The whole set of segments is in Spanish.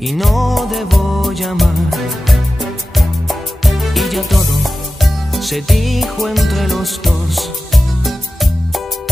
y no debo llamar. Y ya todo se dijo entre los dos,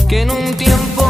que en un tiempo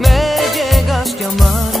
me llegaste a amar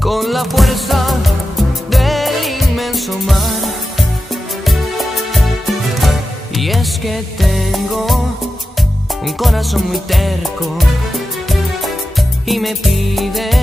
con la fuerza del inmenso mar. Y es que tengo un corazón muy terco y me pide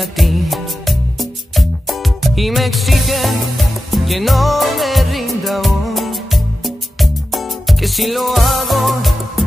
a ti. Y me exige que no me rinda hoy que si lo hago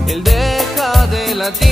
él deja de latir.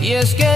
Y es que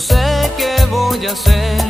sé qué voy a hacer.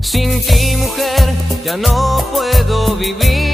Sin ti, mujer, ya no puedo vivir.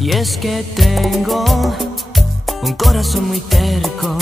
Y es que tengo un corazón muy terco.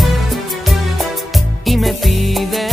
Y me pide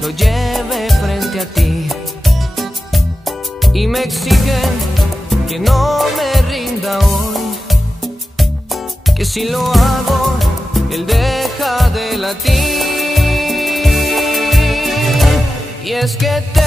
lo lleve frente a ti. Y me exige que no me rinda hoy, que si lo hago él deja de latir. Y es que tengo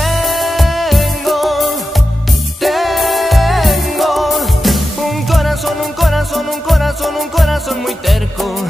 muy terco.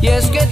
Y es que